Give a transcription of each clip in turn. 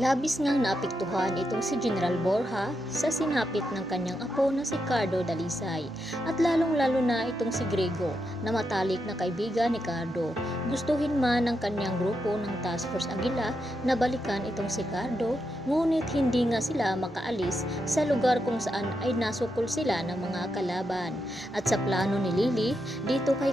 Labis ngang naapektuhan itong si General Borja sa sinapit ng kanyang apo na si Cardo Dalisay at lalong-lalo na itong si Grego na matalik na kaibigan ni Cardo. Gustuhin man ng kanyang grupo ng Task Force Aguila na balikan itong si Cardo ngunit hindi nga sila makaalis sa lugar kung saan ay nasukol sila ng mga kalaban. At sa plano ni Lily, dito kay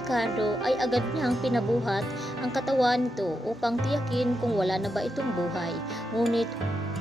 Cardo ay agad niyang pinabuhat ang katawan nito upang tiyakin kung wala na ba itong buhay. Ngunit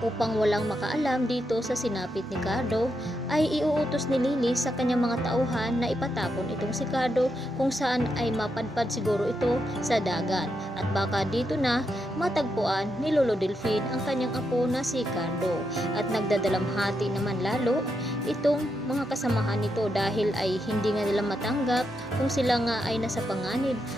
upang walang makaalam dito sa sinapit ni Cardo ay iuutos ni Lily sa kanyang mga tauhan na ipatapon itong si Cardo kung saan ay mapadpad siguro ito sa dagat. At baka dito na matagpuan ni Lolo Delfin ang kanyang apo na si Cardo. At nagdadalamhati naman lalo itong mga kasamahan nito dahil ay hindi nga nila matanggap kung sila nga ay nasa panganib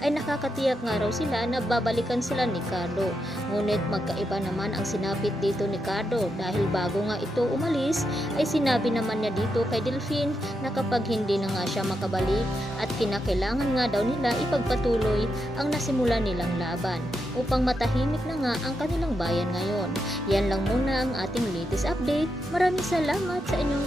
ay nakakatiyak nga raw sila na babalikan sila ni Cardo. Ngunit magkaiba naman ang sinapit dito ni Cardo dahil bago nga ito umalis ay sinabi naman niya dito kay Delphine na kapag hindi na nga siya makabalik at kinakailangan nga daw nila ipagpatuloy ang nasimula nilang laban upang matahimik na nga ang kanilang bayan ngayon. Yan lang muna ang ating latest update. Maraming salamat sa inyong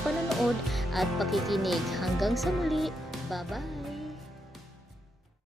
panonood at pakikinig. Hanggang sa muli. Bye-bye!